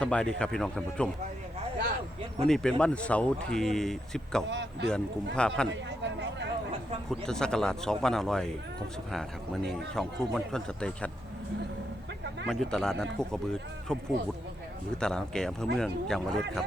สบายดีครับพี่น้องท่านผู้ชมวันนี้เป็นวันเสาร์ที่19เดือนกุมภาพันธ์พุทธศักราช2565ครับวันนี้ช่องครูมอนชวนสเตชันมันอยู่ตลาดนัดโคกระบือชมพูบุตรหรือตลาดแก่อำเภอเมืองจังหวัดเลยครับ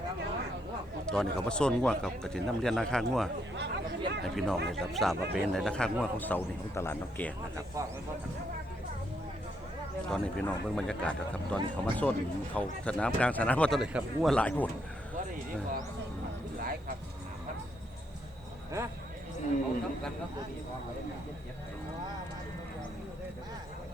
ตอนนี้เขามาโซนงัวครับกระถินน้ำเรียนราคางัวให้พี่น้องได้รับทราบว่าเป็นในราคางัวของเสาร์นี้ของตลาดน้ำแก่นะครับ ตอนนี้พี่น้องเบิ่งบรรยากาศนะครับ ตอนนี้เขามาโซนเขาสนามกลางสนามว่าตอนนี้ครับงัวหลายคนหลายครับฮะเอาทำกันก็คือดีพอเขาได้เจ็ดเจ็ด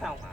เข้ามา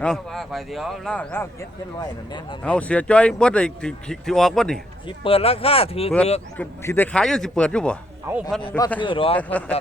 เอาว่าไปเดี๋ยวเล่าเล่าเจ็ดเจ็ดร้อยนั่นแม่นเอาเสียจ้อยบ่ได้ที่ที่ที่ออกบ่นี่สิเปิดราคาถือเปิดเกือกที่ได้ขายอยู่สิเปิดอยู่บ่เอาเพิ่นบ่ถือหรอกเพิ่นก็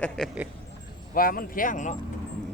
ว่ามันแพงเนาะ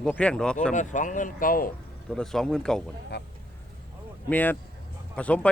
บ่แพงดอกตัวซ้ำละสองหมื่นเก้าตัวละ29,000ก่อนครับเมียผสมไป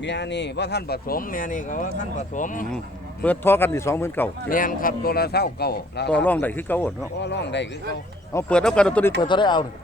เมียนี่ว่าท่านผสมเมียนี่ก็ว่าท่านผสมอืมเปิดทอกันนี่29,000เมียนครับตัวละเท่าเก้าต่อรองได้คือเก่าเนาะต่อรองได้คือเก่าเอาเปิดแล้วกันเอาตัวนี้เปิดเท่าได้เอานี่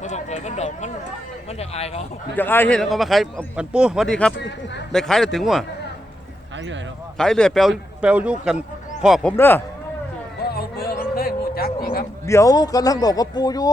มันต้องเปิดมันดอกมันมันจะอายเขาอยากอายให้แล้วก็มาขายอันปูสวัสดีครับ ได้ขายแล้วถึงว่าหายเหนื่อยเนาะขายเรื่อยแปลวแปลวอยู่กันพ่อผมเด้อ ก็เอาเบอร์มันเคยหู จักนี่ครับเดี๋ยวกำลังบอกว่าปูอยู่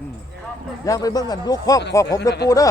อืมยังไปเบิ่งกันอยุคครอบครอบผมเด้อปูเด้อ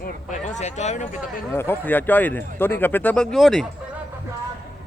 นู่นเปิดเขาเสียจอยไม่ต้องปิดตะเป็นเออเขาเสียจ้อยนี่ตัวนี้ก็เป็นตะเบิ่งอยู่นี่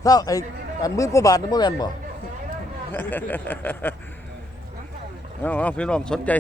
เท่าไอ้อันหมื่นกว่าบาทนี่บ่แม่นบ่ เอาเอาพี่น้องสนใจ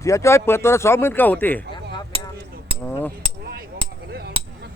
เสียจ้อยเปิดตัวละ29,000ติเออ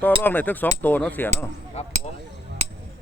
ต่อรองได้ทั้งสองตัวเนาะเสียเนาะครับผม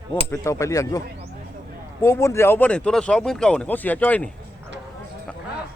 โอ้เป็นเตาไปเลี้ยงอยู่ปูบุญเดี๋ยวบ่นี่ตัวละสองหมื่นเก้านี่เขาเสียจ้อยนี่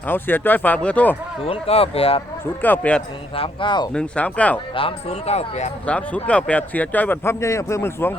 เอาเสียจ้อยฝากเบอร์โทรศูนย์เก้าแปดศูนย์เก้าแปดหนึ่งสามเก้าหนึ่งสามเก้าสามศูนย์เก้าแปดสามศูนย์เก้าแปดเสียจ้อยบันพับใหญ่อำเภอเมืองสวง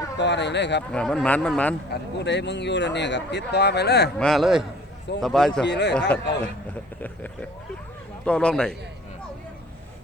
ติดต่อได้เลยครับเออมันหมันมันหมันอันผู้ใดมึงอยู่แล้วเนี่ยกับติดต่อไปเลยมาเลย ส่งสบายฟรีเลยทางเก่าต่อรองได้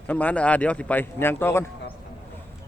มันหมันอ่าเดี๋ยวสิไปย่างต่อกัน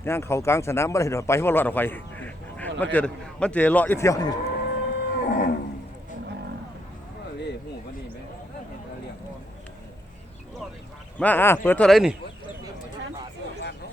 ย่างเข้ากลางสนามบ่ได้ดอกไปว่ารอดออกไป มันเจอมันเจอเลาะอีกเที่ยวนี่มาอะเปิดเท่าไหร่นี่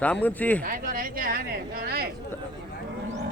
สามหมื่นสี่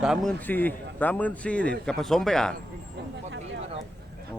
สามหมื่นสี่สามหมื่นสี่นี่กับผสมไปอะโอ้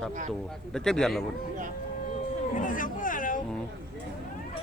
ครับตัวได้เจ็ดเดือนแล้วบุญ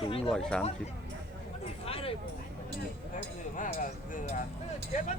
สูงร้อยสามสิบ คือมากก็คืออัน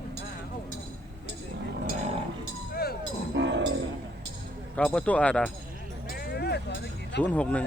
ครับประตูอาดาศูนย์หกหนึ่ง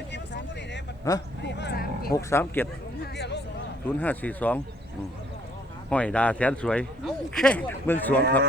ฮะหกสามเจ็ดศูนย์ห้าสี่สองห้อยดาแสนสวยเมืองสวงครับ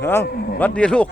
เอาวัดดีลูก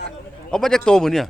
เอามาจากโตมือเนี่ย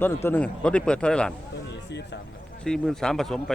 ต้นงตัวหนึ่งต้นที่เปิดเท่าไหร่หลานตัวนี้สี่สามสี่หมื่นสามผสมไป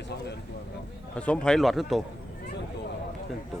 ไปสองเดือนกว่าครับผสมไผ่หลอดขึ้นโตซึ่งตัวขึ้นโต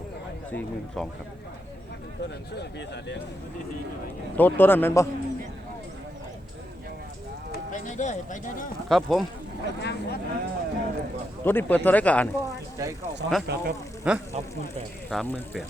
สี่หมื่นสองครับตัวนั้นซึ่งปีศาจแดงที่สี่อะไรเงี้ยโตตัวนั้นแม่นบ่ไปไหนด้วยไปไหนด้วยครับผม ตัวนี้เปิดเท่าไหร่กันใจเข้าฮะครับฮะครับคูณแปดสามหมื่นแปด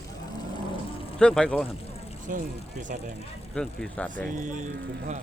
เครื่องไผ่เขาว่าหันซึ่งปีศาจแดงเครื่องปีศาจแดง สี่กุมภา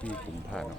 ที่กุมภาเนาะ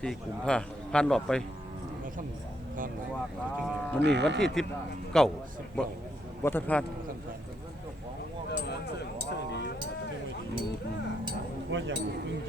ที่กุมภาพันรอบไป มาทำการมันนี่วันที่ทิพเก้าบ่บ่ทันพลาดขั้นตอนซึ่งซึ่งอยาก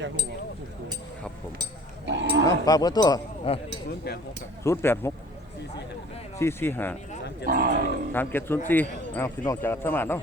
อยากรู้ถูกครับผมเอาฝากเบอร์โทรอะศูนย์แปดหกครับศูนย์แปดหกสี่สี่ห้าสามเจ็ดศูนย์สี่เอาพี่น้องจากสมานเนาะ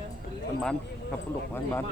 มันมันครับคุณลุงมันมัน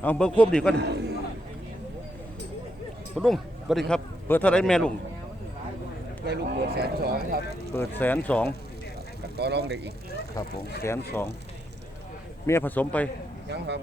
เอาเบอร์ควบดีก่อนคุณลุงสวัสดีครับเปิดเท่าไรแม่ลุง ได้ลูกเปิดแสนสองครับเปิดแสนสองกับต่อรองได้อีกครับผมแสนสองเมียผสมไปยังครับ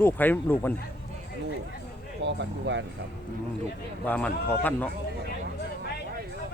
ลูกไผ่ลูกมันลูกพ่อปัจจุบันครับอืมลูกบามันพอพันเนาะ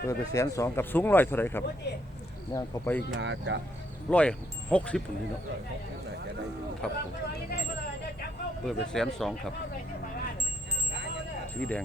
เปิดไปแสนสองกับสูงร้อยเท่าไรครับย่างเข้าไปน่าจะร้อยหกสิบนี่เนาะน่าจะได้อยู่ครับผมเปิดไปแสนสองครับ สีแดง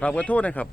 ฝากเบอร์โทรหนะครับ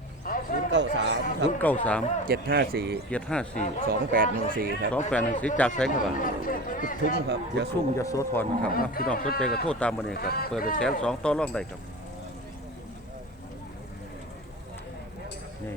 ศูนย์เก้าสามคศูรับนย์เก้าสามเจ็ดห้าสี่เจ็ดห้าสี่สองแปดหนึ่งสี่ครับสองแปดหนึ่งสีจากไซครับอะพุททุ่มครับยาซุ่มยาโซทอนนะครับอะพี่น้องสนใจก็โทษตามมาเนี่ยครับ เปิดไปแสนสองต่อรองได้ครับ นี่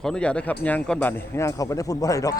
ขออนุญาตนะครับยางก้อนบาทนี่ยางเข้าไปได้พุ่นบ่ได้ดอก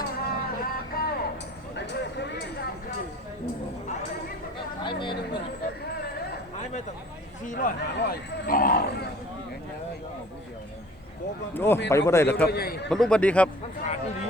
โอ้ไปบ่ได้แล้วครับคุณลุงบัดดีครับ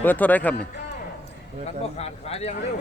เปิดเท่าไรครับนี่มันก็ขาดขายยังเร็ว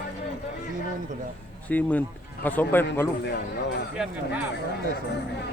สี่หมื่นผสมไปพอลุง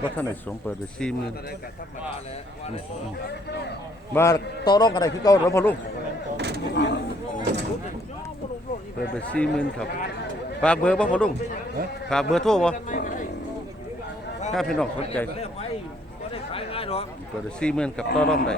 ก็ท่านไหนสมเปิดไปสี่หมื่นได้กับธรรมดาแล้วมาต่อรองกันได้คือเก่าแล้วพอลุงเปิดไปสี่หมื่นครับฝากเบอร์บ่พอลุงฝากเบอร์โทรบ่ ถ้าพี่น้องสนใจเรียกไปก็ได้ขายง่ายหรอกเปิดไปสี่หมื่นกับต่อรองได้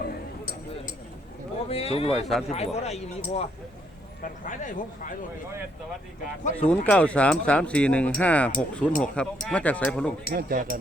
สูง130บวกขายก็ได้อีนี้พอกันขายได้ผมขายเลยศูนย์เก้าสามสามสี่หนึ่งห้าหกศูนย์หกครับ มาจากไสพอลุงมาจากกัน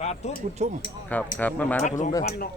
ขาดทุนคุณชุ่มครับครับมาหมายนะพอลุงเด้อพันเนาะ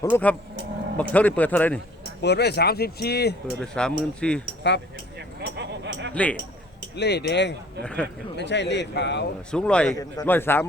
พอลุงครับ บักเทิงได้เปิดเท่าไหร่นี่ เปิดไว้สามสิบชีเปิดไปสามหมื่นสี่ครับ เล่เล่แดง ไม่ใช่เล่ขาว สูงร้อยร้อยสาม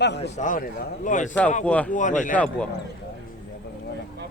บ่ป้าสาวนี่นะร้อยเศร้ากลัวร้อยเศร้าบวก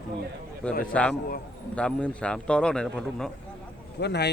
อืมเปิดไปสามสามหมื่นสามต่อรองไหนอยนะพอลุงเนาะเพื่อนให้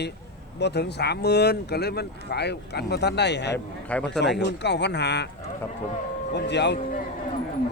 บ่ถึงสามหมื่นก็เลยมันขายกันมาท่านได้ให้ขายขายพัฒสอนางหมื่นเก้าพันหาครับผมผมจะเอา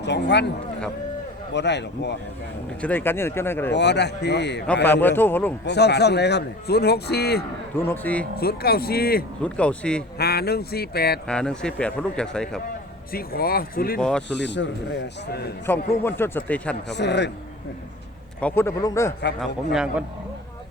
สองพันครับบ่ได้หรอกพ่อจะได้กันเนี่ยเจ้าหน้าก็ได้บ่ได้พี่เอาฝากเบอร์โทรพอลุงซ่องซ่องไหนครับนี่ศูนย์หกสี่ศูนย์หกสี่ศูนย์เก้าสี่ศูนย์เก้าสี่ห้าหนึ่งสี่แปดห้าหนึ่งสี่แปดพอลุงจากไสครับ สี่ขอสุรินทพอร์สุรินทร์สุรินทร์ช่องครูมวลชนสเตชันครับ สุรินทร์ ขอบคุณนะพอลุงเด้อครับอะผม ผมยางก่อน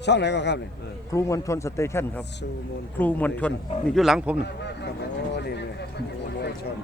ช่องไหนก็ครับนี่ครูมวลชนสเตชันครับ สูมูลครูมวลชนนี่อยู่หลังผมนี่ครับโอ้นี่เลยครูมวลชน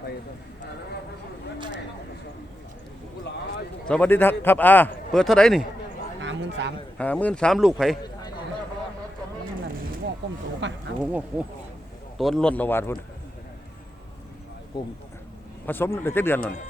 ไปไป สวัสดีครับครับอาเปิดเท่าไหร่นี่หาหมื่นสามห้าหมื่นสามลูกไผนั่นงอกก้มสูงอะโอ้โหโอ้โห ต้นลดระวาดพุ่นปุ่มผสมได้จักเดือนแล้วนี่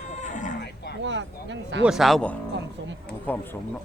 เพราะว่ายังงัวสาวบ่ก้มสมของความสมเนาะ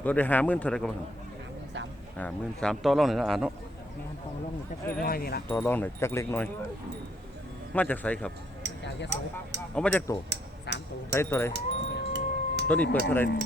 เปิดได้ห้าหมื่นเท่าไหร่ก็บ่หาหมื่นสามห้าหมื่นสามต่อรองหน่อยนะอ่านเนาะงานของลงจะเป็นน้อยนี่ละต่อรองหน่อยจักเล็กน้อย มาจากไสครับจากยะโสเอามาจากตัวสามตัวไสตัวไหนตัวนี้เปิดเท่าไหร่หนึ่ง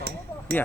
สองเนี่ย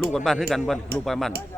ลูกกันบ้านคือกันบ่นลูกบ้านมันหมื่นสอง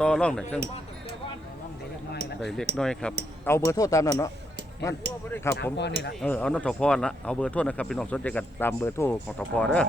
ต่อรองหน่อยซึ่งล่องเด็กน้อยละได้เล็กน้อยครับ เอาเบอร์โทรตามนั้นเนาะมันครับผมสาก้อนนี่ละเออเอาน้องทพรละเอาเบอร์โทรนะครับพี่น้องสนใจกันตามเบอร์โทรของทพเด้อ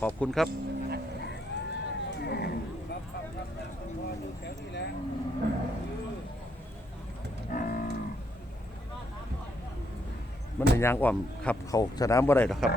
ขอบคุณครับมันเป็นยางอ่อมขับเขาสนามบ่ได้หรอกครับ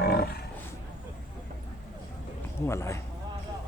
งัวอะไร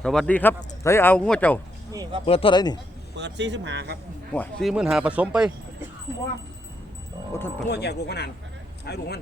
สวัสดีครับใส่เอางัวเจ้านี่ครับเปิดเท่าไหร่นี่เปิดสี่สิบห้าครับว้าสี่หมื่นหาผสมไปโอ้ท่านผสมั่วมแจกลูกขนาดขายลูกมัน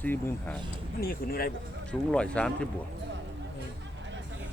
สี่หมื่นหานี่คือนี่ไรบุสูงร้อยสามที่บวก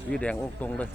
สีแดงอกตรงเลย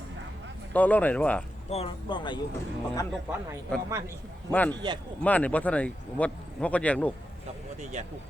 ต่อรองไหนว่าก็ร้องอะไรอยู่ประกันทุกก้อนให้ประมาณนี้ม่านแยกลูกม่านนี่บ่ท่านไหนวัดเขาก็แยกลูกครับปกติแยกลูก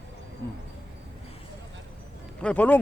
เฮ้ยพอลุง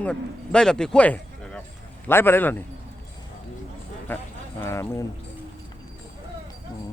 ได้ละติคุ้ยหลายไปได้แล้วนี่ ฮะอ่าหมื่นอืม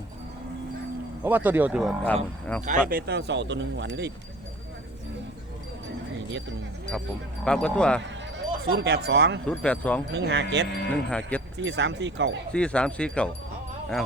เอาว่าตัวเดียวดีกว่าอ่าเอาขายไปตั้งเสาตัวหนึ่งหวันเลยนี่เดียวตัวหนึงครับผมฝากกันตัวศูนย์แปดสองศูนย์แปดสองหนึ่งห้าเจ็ดหนึ่งห้าเจ็ดสี่สามสี่เก้าสี่สามสี่เก้าเอา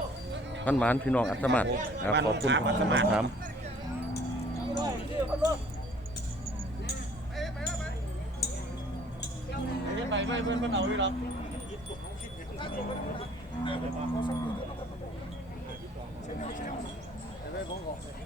มันหมานพี่น้องอัตมาศเอาบ้านขอบคุณน้องขามอัตมาศถาม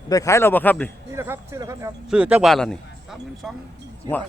ได้ขายเราบ่ครับนี่นี่แหละครับชื่ออะไรครับซื้อจักบาทละนี่สามหมื่นสองว่า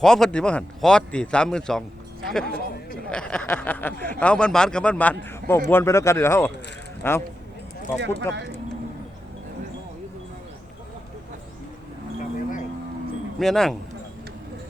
ขอเพิ่นติบ่หันขอติสามหมื่นสองสามหมื่นสองเอามันหมานกับมันหมานบ่มวนไปแล้วกันเดี๋ยวเฮาเอาขอบคุณครับเมียนั่ง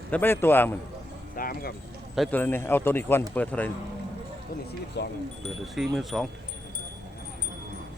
แต่ไม่ได้ตัวมันสามครับใช้ตัวนี้เอาตัวนี้ก่อนเปิดเท่าไหร่ ตัวนี้สี่สิบสองเปิดสี่หมื่นสอง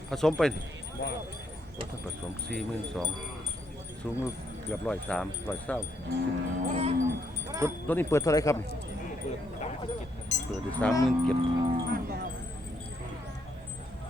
ผสมไปว่ารถผสมสี่หมื่นสองสูงเกือบร้อยสามร้อยเศร้าตัวตัวนี้เปิดเท่าไหรครับนี่เปิดสามหมื่นเจ็ด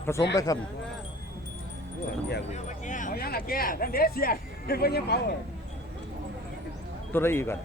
ผสมไปครับเอายังละแกนั่นเด้เสียเป็นว่ายังเมาตัวไหนอีกกัน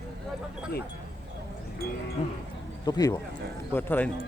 อืมตัวพี่บอกเปิดเท่าไหรนี่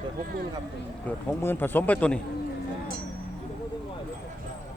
เปิดหกหมื่นครับเปิดหกหมื่นผสมไปตัวนี้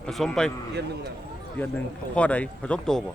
ผสมไปเดือนหนึ่งครับเดือนหนึ่งพ่อใดผสมโตบ่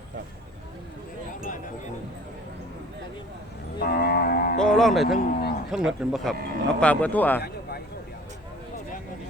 ต่อรองได้ทั้งทั้งหมดเป็นบ่ครับเอาปากเบอร์โทรอะ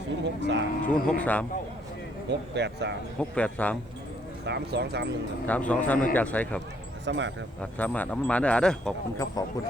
ศูนย์หกสามศูนย์หกสามหกแปดสามหกแปดสามสามสองสามหนึ่งครับสามสองสามหนึ่งจากไสครับสมัครครับอะสามารถเอามันมาได้อะเด้อขอบคุณครับขอบคุณ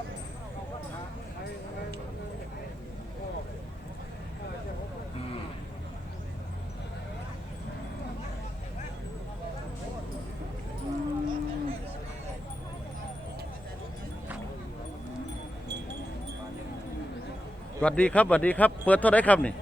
วัสดีครับสวัสดีครับ เปิดเท่าไหรครับนี่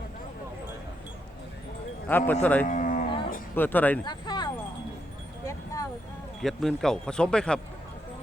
อ่าเปิดเท่าไหรเปิดเท่าไหรนี่ราคาเหรอเจ็ดเก้าเก้าเกียรติหมื่นเก่าผสมไปครับสองเก้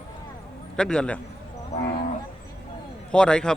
าจักเดือนแล้วสองสิบหนึ่งพ่อไหนครับ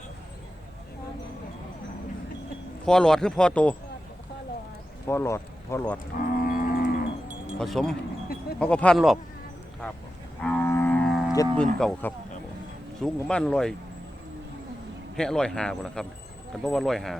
พ่อหลอดคือพ่อโตข้อหลอดพ่อหลอดพ่อหลอดผสมเขาก็พันรอบครับเจ็ดหมื่นเก่าครับครับผมสูงกว่าบ้านลอยแห่ลอยหาบ่ละครับ กันเพราะว่าลอยหา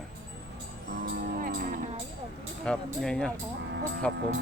ครับไงเนี่ยครับผม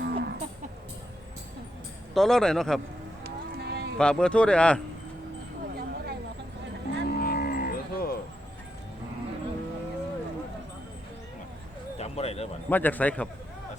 ต่อรอบไหนอยเนาะครับ ฝากเบอร์โทรได้อะยังไม่ได้ว่าขั้นตอนนั้นเบอร์โทรจำบ่ได้เลยบัดมาจากไสครับ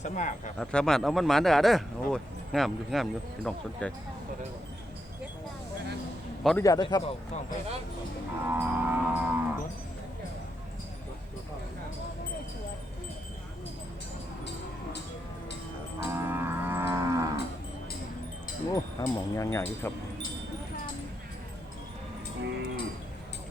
สมัครครับอะสามารถเอามันหมานได้อะเด้อโอ้ยงามอยู่งามอยู่พี่น้องสนใจขออนุญาตนะครับ อ้หาหมองยางใหญ่อยู่ครับ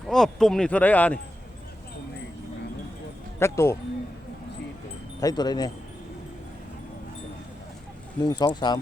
โอ้ตุ่มนี่เท่าไรอะนี่จักโตวไทยตัวใดเนี่ยหนึ่งสองสาม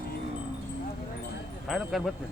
ขายต้องกันเบิดนี่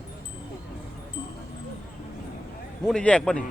หมูนี่แยกป่ะนี่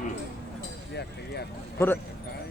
แยกไปแยกเท่าไร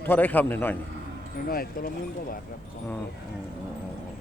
เท่าไรคำหน่อยๆนี่น้อยๆตัวละหมื่นกว่าบาทครับสองอ๋ออ๋ออ๋ออ๋อ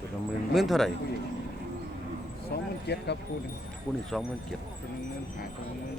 ตัวละหมื่นหมื่นเท่าไหร่สองหมื่น เจ็ดครับคูณกูนี่สองหมื่นเจ็ดตัวหนึ่งหมื่นหาตัวหนึ่งหมื่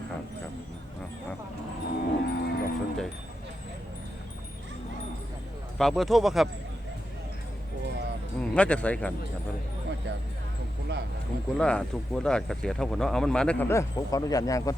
นครับครับเอาเอาลองสนใจฝากเบอร์โทรป่ะครับเพราะว่าอืมน่าจะใส่กันครับตอนนี้มาจากกรุงโคราชครับ ทุงกุล่าทุงกุล่าเกษตรเท่ากันเนาะ เอามันมาได้อครับเด้อผมขออนุญาตย่างก่อน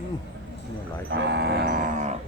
อืมนี่หลายครับ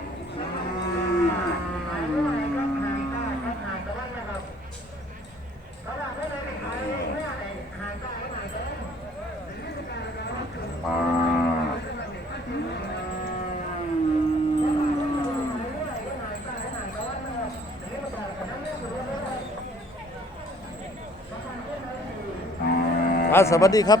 อ่าสวัสดีครับ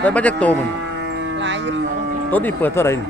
ได้มาจากโตมันหลายอยู่ตัวนี้เปิดเท่าไหร่นี่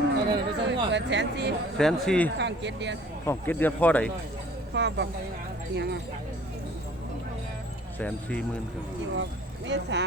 เปิดแสนสี่แสนสี่ข้างเจ็ดเดือนห้องเก็ดเดือนพ่อใดพ่อบอกยังไงแสนสี่หมื่นครับที่บอกเมษา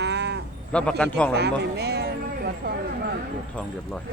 รับประกันทองแล้วบ่ให้แม่ตัวทองบ้านตัวทองเรียบร้อย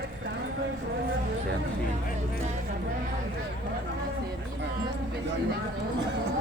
แสนสี่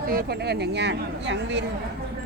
คือคนเอิญอย่างยากอย่างวิน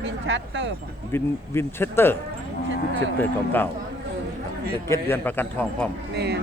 วินชัตเตอร์ป่ะวินวินเชสเตอร์วิน เชสเตอร์เก่าเก่าๆครับเดี๋ยวเก็ดเดือนประกันทองพร้อมแม่น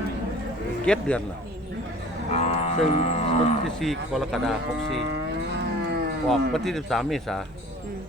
เก็ดเดือนล่ะซึ่งวันที่สี่กรกฎาคมสี่ออกวันที่สิบสามเมษาอืม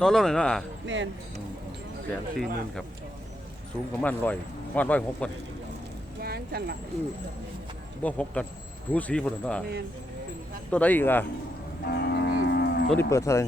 ต่อรอบหน่อยเนาะอะแม่นอืมแสนสี่หมื่นครับ สูงประมาณร้อยประมาณร้อยหกคนวางฉันละบ่หกกันถูสีพุ่นน่ะเนาะอะแม่นตัวใดอีกอะตัวนี้เปิดเท่าไหร่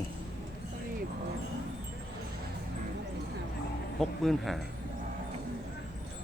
หกหมื่นห้า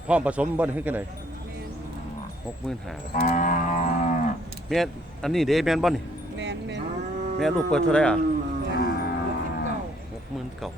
พร้อมผสมบ่ได้ให้กันเลยแม่นหกหมื่นห้าแม่นอันนี้เด้แม่นบ่นี่แม่นแม่นแม่ลูกเปิดเท่าไหร่อะสิบเก้าหกหมื่นเก่า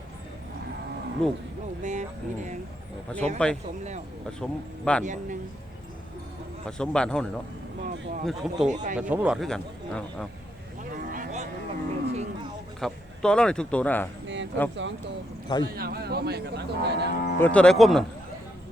ลูกลูกแม่สีแดงโอ้ผสมไปผสมแล้วผสมบ้านเดือนหนึ่งผสมบ้านเฮานี่เนาะบ่บ่คือผสมโตผสมหลอดคือกันเอาเอา ผสมบักเกลือคิง ครับ ตัวเรานี่ทุกตัวนะแม่เอาผสมสองตัวไทยพร้อมหนึ่งกับตัวใดนะเปิดตัวใดคมนั่น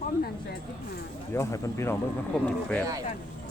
พร้อมนั่นแปดสิบห้าเดี๋ยวให้เพิ่นพี่น้องเบิ่งมันคมนี่แปด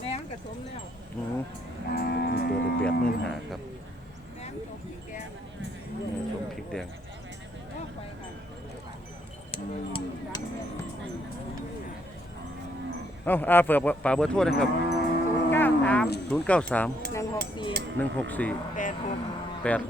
แม่มันผสมแล้วอืมนี่ตัวละแปดหมื่นห้าครับแม่มันตกสีแก้วนะนี่สมพริกแดงก็ไปค่ะสามเดือนเอ้าอาเปิดฝากเบอร์โทรนะครับศูนย์เก้าสาม093หนึ่งห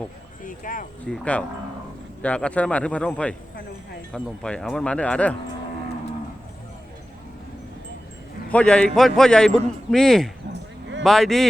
ก สี่164แปดหก86สี่เก้า49จากอัศมาถึงพนมไพรพนมไพรพนมไพรเอามันมาเด้ออาเด้อพ่อใหญ่พ่อพ่อใหญ่บุญมีบายดี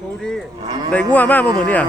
สูดีได้งัวมากมื้อนี้อย่าง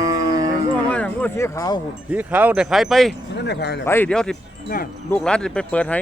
งัวมาอย่างงัวสีขาวหุ่นสีขาวได้ขายไปนั่นได้ขายเลยไปเดี๋ยวที่นั่นลูกหลานจะไปเปิดให้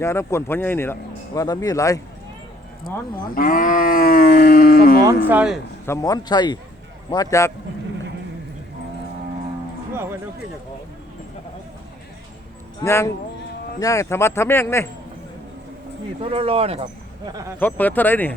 ยาน้ำกวนพ่อใหญ่นี่ละว่าน้ำมีหลาย หมอนหมอนสมอนใส่สมอนชัยมาจากเมื่อวันเดียวขึ้นจะขอย่างย่างธรรมะทะแม่งเนี่ยนี่ตัวรอๆนะครับเขาเปิดเท่าไหร่นี่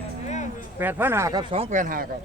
แปดพันห้าครับสองแปดห้าครับ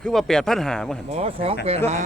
คือว่าแปดพันหามั้งหมอสองแปดห้า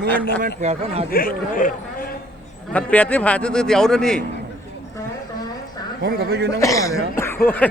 เงินมันแปดพันห้าจริงๆเลย ขันแปดที่ผ่านซื้อๆเดี๋ยวนั่นนี่ ผมกับไปอยู่น้องงัวเลยครับโอ้ย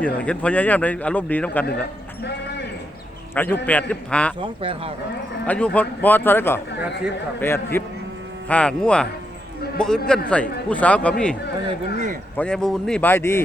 นี่เราเห็นพญายามในอารมณ์ดีน้ำกันนี่แหละอายุแปดที่ผ่าสองแปดห้าครับอายุพอพอเท่าไหร่ก่อนแปดสิบครับแปดสิบข้างัวบ่อื่นกันใส่ผู้สาวก็มีพ่อใหญ่บุญมีพญายบุญนี่บายดี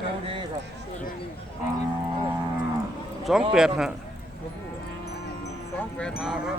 เจ้าดีครับสองแปดฮะสองแปดห้าครับ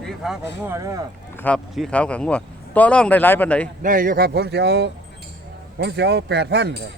สีขาวของงัวเด้อครับสีขาวกับงัว ต่อร่องได้หลายปันไหนได้อยู่ครับ ผมจะเอาผมจะเอาแปดพันครับ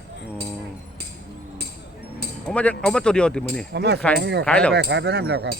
เอามาจะเอามาตัวเดียวติมือนี่เอามาขายสองอยู่ขายแล้ว ไปขายไปนั่นแล้วครับ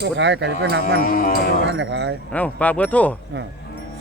ตัวขายก็จะไปนับมันเอาไปนั่นแหละขายเอาฝากเบอร์โทร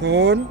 ศูนย์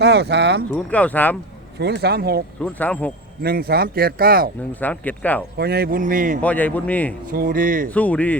เก้าสามศูนย์เก้าสามศูนย์สามหกศูนย์สามหกหนึ่งสามเจ็ดเก้าหนึ่งสามเจ็ดเก้าพ่อใหญ่บุญมีพ่อใหญ่บุญมี สู้ดีสู้ดี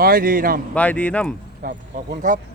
บายดีนบายดีน้ำครับขอบคุณครับำ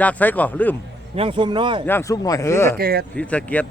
จากไสก่อลืมยังซุ่มน้อย ย่างซุปหน่อยเออศรีสะเกษ ศรีสะเกด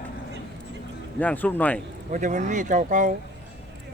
ย่างซุปหน่อยพ่อใหญ่บุญมีเจ้าเก่า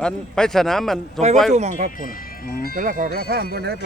อันไปสนามมันสมไปไว้วัดตู้มังครับคุณอืมจะละขอละข้ามบนไหนไป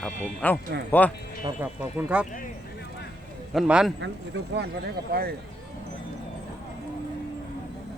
ครับผม เอ้าอ่า พอครับครับขอบคุณครับงั้นหมัน งั้นอุตุพรวันนี้ก็ไป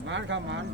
หมานครับหมาน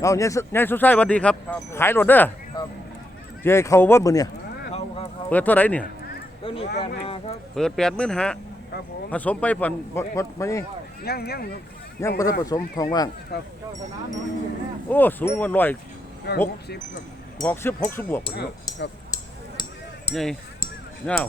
เอาเนี่ยเนี่ยสุดท้ายหวันดีครับ ครับขายรถเด้อครับ เจ้เขาว่ามือเนี่ย เขาครับเขาเปิดเท่าไหร่เนี่ย ตัวนี้การหาครับ เปิดแปดหมื่นห้าครับผม ผสมไปผ่อนผ่อนผ่อนมานี่ยังยังครับยังบ่ทันผสมทองว่าง ครับเจ้าสนามน้องโอ้สูงกว่าร้อยหหกกสิบครับหกสิบหกสิบบวกพุ่นเนาะครับ ใหญ่เงาว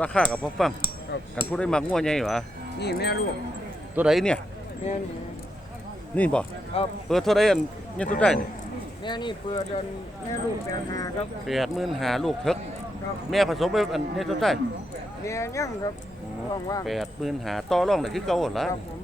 ราคากับพอฟังครับ กันผู้ได้มักงัวใหญ่หวะนี่แม่ลูกตัวใดเนี่ย แม่นี่นี่บ่ครับเปิดเท่าใดอันเนี่ยตัวได้นี่แม่นี่เปิดเดือนแม่ลูกแปดหาครับแปดหมื่นหาลูกเถิก ครับแม่ผสมไปอันเนี่ยตัวได้แม่ยังครับว่างว่างแปดหมื่นหาต่อรองได้คือเก่าหั่นคล่ะรับผม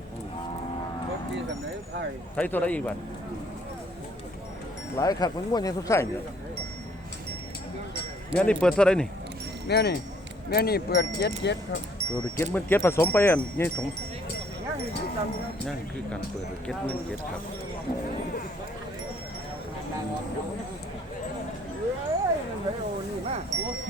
รถดีสำเร็จไทยใช้ตัวใดอีกบัดหลายคักมันงัวใหญ่ตัวใส่เนี่ยเนี่ยนี่เปิดเท่าใดนี่แม่นี่แม่นี่เปิดเจ็ดเจ็ดครับเปิดเจ็ดหมื่นเจ็ดผสมไปอันนี่สมยังอยู่กันครับนั่นคือการเปิดเจ็ดหมื่นเจ็ดครับ เอ้ยมันไปโอ้นี่มา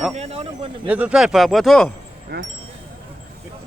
เอาเนี่ยตัวใส่ฝากเบอร์โทร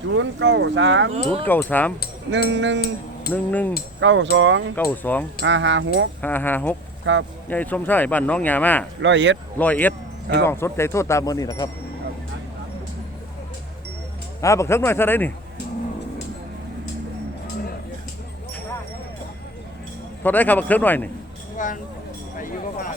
ศูนย์เก้าสามศูนย์เก้าสามหนึ่งหนึ่งหนึ่งหนึ่งเก้าสองเก้าสองห้าห้าหกห้าห้าหกครับยายสมชายบ้านน้องยามาร้อยเอ็ดร้อยเอ็ดครับพี่น้องสนใจโทษตามเบอร์นี้นะครับครับอ่าบักเถิงหน่อยเท่าไรนี่เท่าไรครับบักเถิงหน่อยนี่ วันไปอยู่กับบ้าน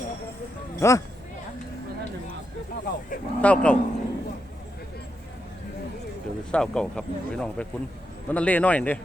ฮะเศร้าเก่าเดี๋ยวเศร้าเก่าครับพี่น้องไปคุ้นมันนั่นเล่น้อยเด้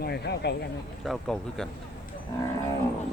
หน่อยข้าวเก่ากันเศร้าเก่าคือกัน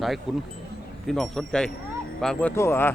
สายขุนพี่น้องสนใจฝากเบอร์โทรอะ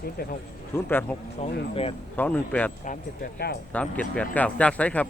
ศูนย์แปดหกศูนย์แปดหกสองหนึ่งแปดสองหนึ่งแปดสามเจ็ดแปดเก้าสามเจ็ดแปดเก้าจากไสครับ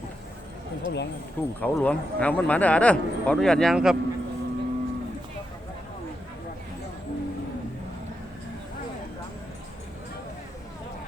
เป็นข้าวหลวงทุ่งเขาหลวงเอามันหมาเด้ออะเด้อขออนุญาตยางครับ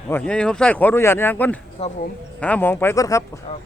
โอ้ยยังครับใส่ขออนุญาตยังก่อนครับผมหาหมองไปก่อนครับครับ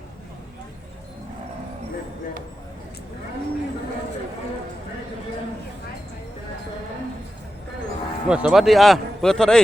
ว่าสวัสดีอะเปิดเท่าไหร่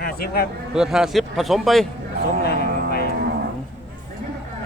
ห้าสิบครับ เปิดห้าสิบผสมไปสมแล้วเอาไปไป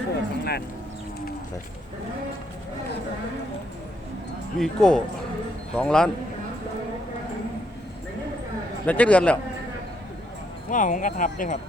โคตรของร้านวีโก้สองล้านแล้วจะเดือนแล้ว ว่าผมกระทับด้วยครับ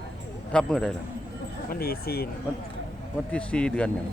ทับเมื่อใดล่ะมันดีซีนวันวันที่สี่เดือนอย่าง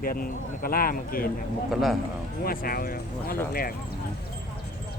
เดือนมกราเมื่อกี้ครับมกราเอาหัวสาวครับหัวลูกแรก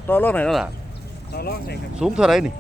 ต่อรอบไหนแล้วล่ะ ต่อรองเลยครับสูงเท่าไหรนี่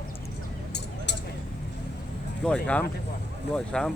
ร้อยสามร้อยสาม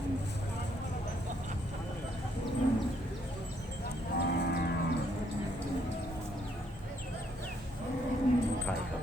ถ่ายครับ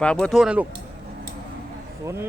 ฝากเบอร์โทรหนะลูก ศูนย์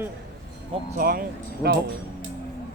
หกสองศูนย์หก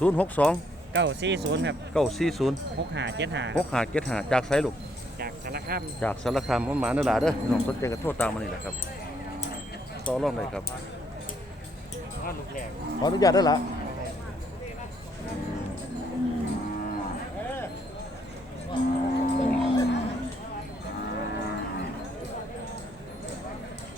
ศูนย์หกสองเก้าสี่ศูนย์ครับเก้าสี่ศูนย์หกห้าเจ็ดห้าหกหาเจ็ดหาจากไสลูกจากสารคามจากสารคามมันหมาเนื้อหลาเด้อพี่น้องสนใจก็โทรตามมานี่แหละครับต่อรองได้ครับหัวลูกแรกขออนุญาตได้อละ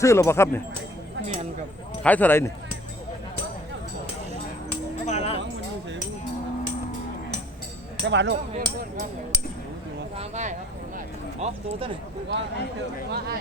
ซื้ อหรือเปล่าครับนี่เมียนกับขายเท่าไหร่นี่มาละจะมาลูกอ๋อดูต้นว่าว่าไอ้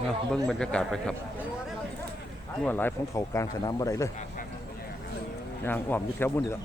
เอาเบิ่งบรรยากาศไปครับนวดหลายของเขากลางสนามบ่ได้เลยยางอ้อมอยู่แถวบุญนี่ละ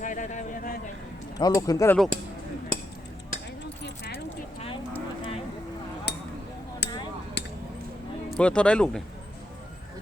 ได้ได้ได้ได้ได้ เอาลูกขึ้นก็ได้ลูกขายลูกคิดขายลูกคิดขายขายเปิดเท่าไหรลูกนี่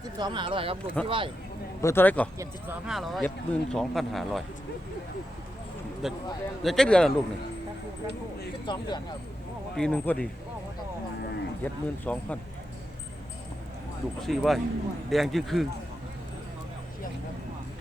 สิบสองห้าร้อยครับลูกที่ไหวเปิดเท่าไหรก่อนเจ็ดสิบสองห้าร้อยเจ็ดหมื่นสองพันห้าร้อยเดี๋ยวเดี๋ยวเจ็ดเดือนละลูกนี่สิบสองเดือนครับปีหนึ่งพอดีเจ็ดหมื่นสองพันลูกสี่ใบแดงจึงคือ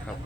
ครับ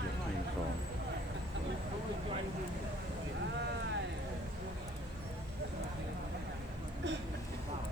เจ็ดหมื่นสอง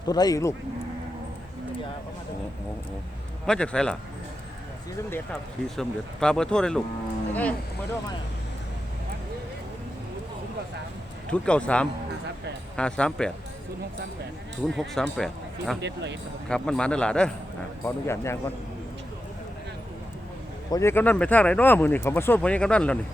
ตัวไหนอีกลูกโอ้โหโอ้โหมาจากไสล่ะสีสมเด็จครับที่สมเด็จปลาเบอร์โทรเลยลูกได้เบอร์โทรมาชุดเก้าสามสามแปดห้าสามแปดศูนย์หกสามแปดศูนย์หกสามแปดที่อะเด็ดเลยครับครับมันมาได้หลาเด้ออะขออนุญาตย่างก่อนพอเยกำนันไปทางไหนเนาะมือนี่เขามาโซดพอเยกำนันแล้วนี่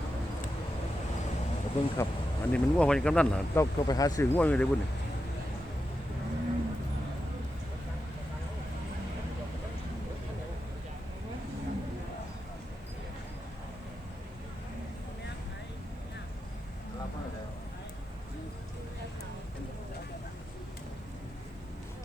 เอาเบิ่งครับ อันนี้มันงัวพอเยกำนันเหรอต้องก็ไปหาซื้องัวอยู่ในบุญนี่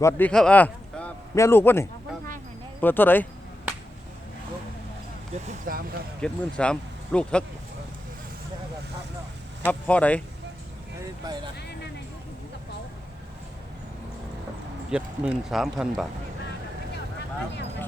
วัสดีครับอะครับแม่ลูกวะนี่เอาคนไทยให้ได้เปิดเท่าไหร่เจ็ดสิบสามครับเจ็ดหมื่นสามลูกทักทับพ่อใดให้ใบละนั่นในกระเป๋าเจ็ดหมื่นสามพันบาทเค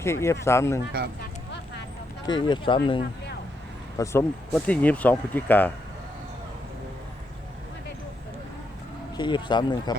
เคเอฟสามหนึ่งครับว่าขาดดอกเคเอฟสามหนึ่งผสมวันที่ยี่สิบสองพฤศจิกาเคเอฟสามหนึ่งครับ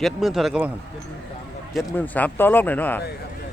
เจ็ดหมื่นเท่าไหรก็ว่าหันเจ็ดหมื่นสามครับเจ็ดหมื่นสามต่อรองหน่อยเนาะอะได้ครับได้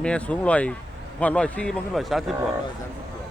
แม่สูงร้อยหัวร้อยสี่มันขึ้นร้อยสามสิบบวกร้อยสามสิบตัว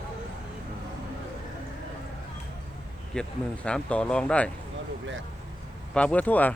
เจ็ดหมื่นสามต่อรองได้ก็ลูกแรกฝากเบอร์โทรอะ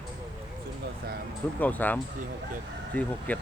ศูนย์เก้าสามศูนย์เก้าสามสี่หกเจ็ดสี่หกเจ็ด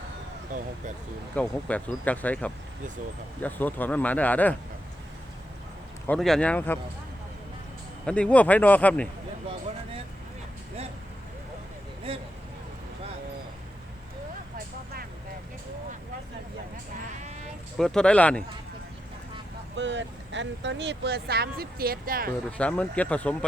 เก้าหกแปดศูนย์เก้าหกแปดศูนย์จากไสครับ ยโสครับยาโสถอนมันหมาเด้ออะเด้อขออนุญาตย่างครับ อันนี้วัวไผนอครับนี่เน็ตบอกว่านะเน็ตเน็ตเน็ตป้า คอยก็บ้างแต่ เจ็ดว่าว่าเงินเดือนนะคะเปิดเท่าไหร่ล่ะนี่ เปิดอันตัวนี้เปิด 37จ้ะเปิดสามหมื่นเจ็ดผสมไป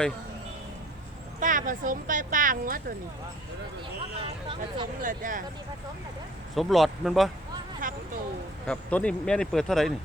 ป้าผสมไปป้าหัวตัวนี้ ผสมเลยจ้ะสมหลอดแมันบ่ทับตูครับ ตัวนี้แม่นี่เปิดเท่าไหร่นี่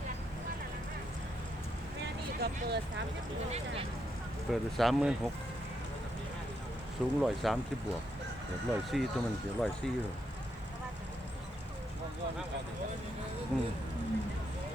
แม่นี่ก็เปิด37จ้ะเปิดสามหมื่นหกสูงร้อยสามสิบบวกเดี๋ยวร้อยสี่ตัวมันเดี๋ยวร้อยสี่เลย อืม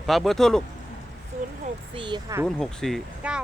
ฝากเบอร์โทรลูก064ค่ะศูนย์หกสี่960เก้า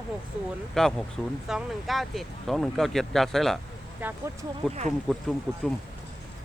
หกศูนย์2197สองหนึ่งเก้าเจ็ดจากไสล่ะ จากกุดชุมกุดชุมค่ะกุดชุมกุดชุม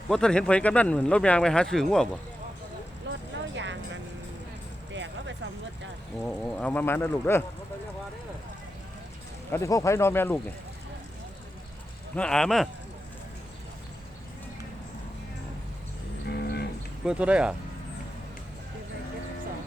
ว่าท่านเห็นไฟกันนั่นเหมือนรถยางไปหาซื้องัวบ่รถเล่ายางมันแดกแล้วไปซ่อมรถจ้ะโอ้โอ้เอามามาเด้อลูกเด้ออันนี้เขาไผนอนแม่ลูกนี่มาอามา เปิดเท่าไหรอะ72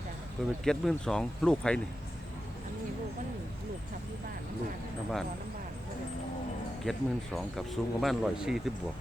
จ้ะเปิดไปเก็ดหมื่นสองลูกไผนี่อันนี้ลูกมันลูกขับที่บ้านลูกน้ำบ้านขอน้ำบ้านเก็ดหมื่นสองกับสูงประมาณร้อยสี่สิบบวก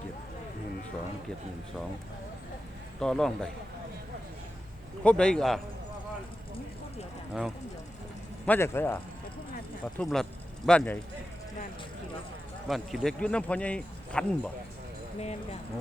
เก็ดหมื่นสองเก็ดหมื่นสองต่อร่องได้ ครบได้อีกอะเอามาจากไหนอะไปทุ่งนาปทุมรัฐบ้านใหญ่บ้านขี่รถบ้านขี้เหล็กอยู่น้ำพอใหญ่พันบ่แม่นจ้ะโอ้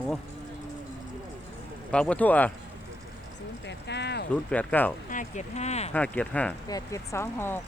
ฝากเบอร์โทรอะ089ศูนย์แปดเก้า575ห้าเกียรห้า8726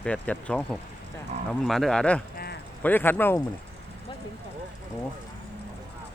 แปดเจ็ดสองหกจ้ะเอามันมาเด้ออะเด้อจ้าพอจะขันมาเอามื้อนี่บ่ถึงของโอ้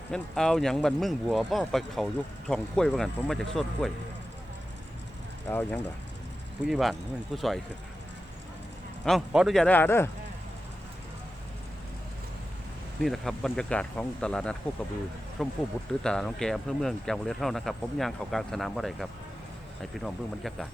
แม่นเอาหยังบันเมืองบัวบ่ไปเข้าอยู่ช่องกล้วยว่างั้นผมมาจากโซนกล้วย เอาหยังดอกผู้ใหญ่บ้านมันผู้ซอยเอาขออนุญาตเด้เด้อนี่แหละครับบรรยากาศของตลาดนัดโคกระบือชมพู่บุตรหรือตลาดน้องแกอำเภอเมืองจังหวัดเลยเท่านะครับ ผมย่างเขากลางสนามบ่ได้ครับให้พี่น้องเบิ่งบรรยากาศ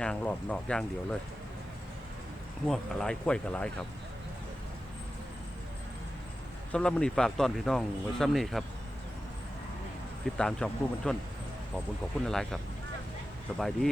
ย่างรอบนอกย่างเดียวเลยหัวกระไรกล้วยกระไรครับสำหรับมันนี้ฝากตอนพี่น้องไว้ซ้ำนี่ครับ ติดตามช่องครูมันชนขอบคุณขอบคุณหลายๆครับ สบายดี